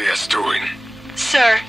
Matthias doing? Sir,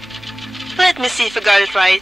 let me see if I got it right.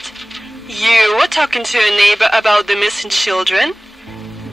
You were talking to your neighbor about the missing children.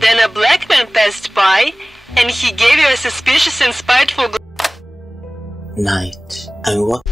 Then a black man passed by, and he gave you a suspicious and spiteful glance. Night. And what?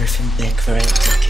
Need to put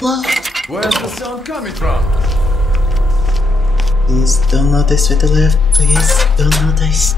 Where's the sound coming from? Please don't notice with the left. Please don't notice.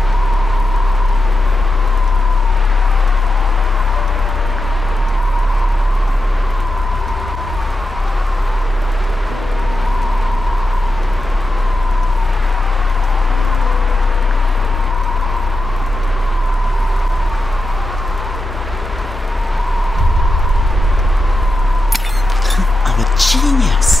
Genius!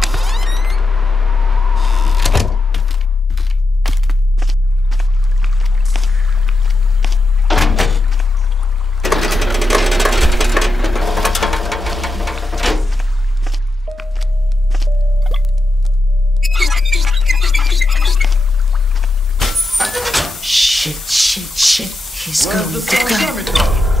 Shit, he's going to come.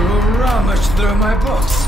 You rummaged through my books.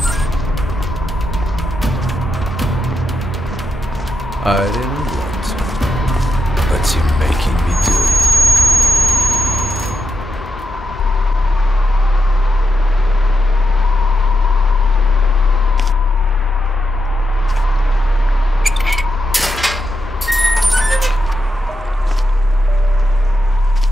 I didn't want to, but you're making me do it.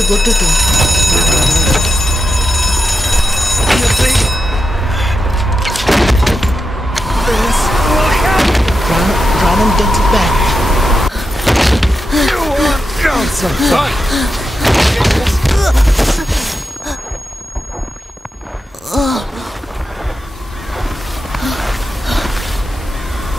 Need to go to the... Run, run and don't look back.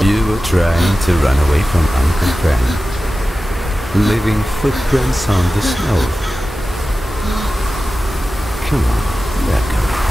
You were trying to run away from Uncle Ben, leaving footprints on the snow. Come on, let go.